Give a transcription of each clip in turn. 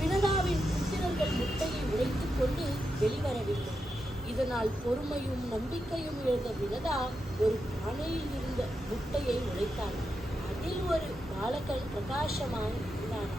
வினதாவின் புத்திரர்கள் முட்டையை உடைத்துக் கொண்டு வெளிவரவில்லை. இதனால் பொறுமையும் நம்பிக்கையும் இழந்த வினதா ஒரு பானையில் இருந்த முட்டையை உடைத்தாள் அதில் ஒரு பாலகன் பிரகாசமாக இருந்தான்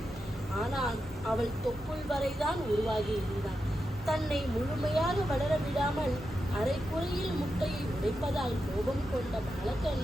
ஆனால் அவள் தொப்புள் வரைதான் உருவாகி இருந்தான். தன்னை முழுமையாக வளர விடாமல் அரைக்குறையில் முட்டையை உடைப்பதால் கோபம் கொண்ட பாலகன்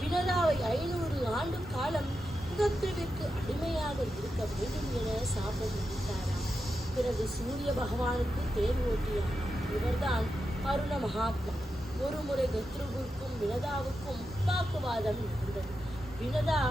வினதாவை ஐநூறு ஆண்டு காலம் சிங்கத்திற்கு அடிமையாக இருக்க வேண்டும் என சாபம் விதித்தாராம் பிறகு சூரிய பகவானுக்கு தேர் ஓட்டியாராம் இவர்தான் அருண மகாத்மா. ஒரு முறை கத்ருவுக்கும் வினதாவுக்கும் வாக்குவாதம் நடந்தது. வினதா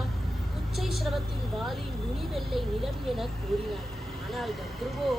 உச்சை சிரவத்தின் வாரி நுனி வெள்ளை நிறம் என கூறினார். ஆனால் கத்ருவோ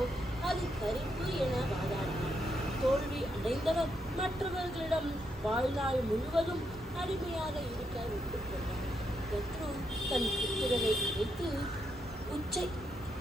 அது கருப்பு என வாதாடினார். தோல்வி அடைந்தவர் மற்றவர்களிடம் வாழ்நாள் முழுவதும் அடிமையாக இருக்க ஒப்புக்கொண்டார் கத்ரு தன் புத்திரனை அழைத்து உச்சை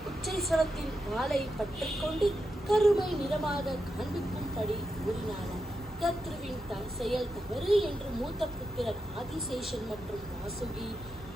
உச்சைஸ்வரத்தின் சிரவத்தின் வாளை பற்றிக்கொண்டு கருமை நிறமாக காண்பிக்கும்படி கூறினாராம். கத்ருவின் த செயல் தவறு என்று மூத்த புத்திரர் ஆதிசேஷன் மற்றும் வாசுகி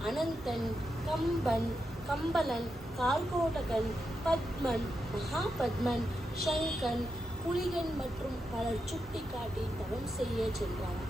அனந்தன் கம்பன் கம்பலன் கார்கோடகன் பத்மன் மகாபத்மன் சங்கன் புலிகன் மற்றும் பலர் சுட்டி காட்டி தவம் செய்ய சென்றார்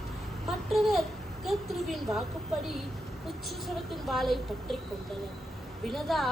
மற்றவர் கத்ருவின் வாக்குப்படி உச்சசிரவத்தின் வாளை பற்றி கொண்டனர். வினதா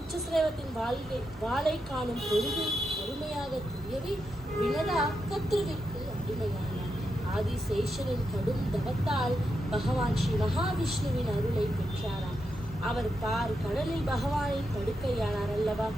உச்சசிரவத்தின் வாழ்கை வாளை காணும் பொழுது அருமையாக தெரியவே வினதா கத்ருவிற்கு அடிமையானார் ஆதிசேஷனின் கடும் தவத்தால் பகவான் ஸ்ரீ மகாவிஷ்ணுவின் அருளை பெற்றாராம். அவர் பார் கடலில் பகவானின் படுக்கையானார் அல்லவா?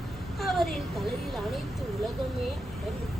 அவரின் தலையில் அனைத்து உலகமே அடங்கும்.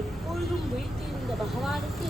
எப்பொழுதும் விழித்திருந்த பகவானுக்கு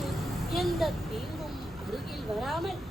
எந்த தீங்கும் அருகில் வராமல்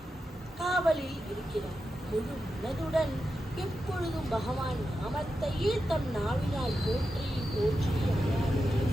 காவலில் இருக்கிறார். முழு மனதுடன் எப்பொழுதும் பகவான் நாமத்தையே தம் நாவினால் போற்றி போற்றி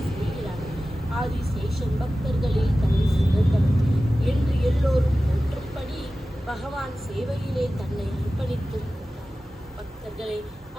செய்கிறார். ஆதிசேஷன் பக்தர்களில் தலை சிறந்தவர் என்று எல்லோரும் போற்றும்படி பகவான் சேவையிலே தன்னை அர்ப்பணித்துக் கொண்டார். பக்தர்களே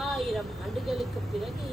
ஆயிரம் ஆண்டுகளுக்கு பிறகு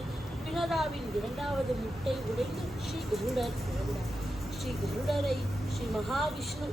வினதாவின் இரண்டாவது முட்டை உடைந்து ஸ்ரீ குருடர் பிறந்தார் ஸ்ரீ குருடரை ஸ்ரீ மகாவிஷ்ணு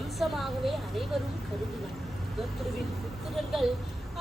அம்சமாகவே அனைவரும் கருதினார். கத்ருவின் புத்திரர்கள்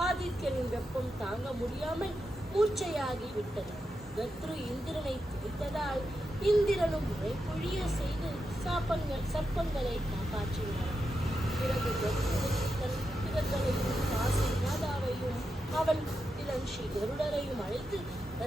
ஆதித்யனின் வெப்பம் தாங்க முடியாமல் மூச்சையாகி விட்டனர் கத்ரு இந்திரனை துடித்ததால் இந்திரனும் முறை பொழிய செய்து சாப்பங்கள் சர்ப்பங்களை காப்பாற்றினார். பிறகு கத்ரு தன் புத்திரர்களையும் காசி மாதாவையும் அவன் புத்திரன் ஸ்ரீ கருடரையும் அழைத்து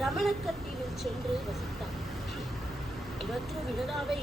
ரமணக்கட்டிலில் சென்று வசித்தான் கத்ரு வினதாவை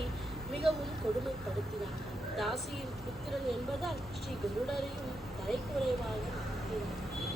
மிகவும் கொடுமைப்படுத்தினார். தாசியின் புத்திரன் என்பதால் ஸ்ரீ கருடரையும் தலைக்குறைவாக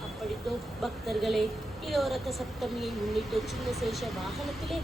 அப்படித்தோ பக்தர்களே இதோ ரத்த சப்தமியை முன்னிட்டு சின்ன சேஷ வாகனத்திலே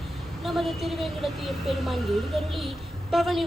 நமது திருவேங்கடத்து எம்பெருமான் எழுந்தருளி பவனி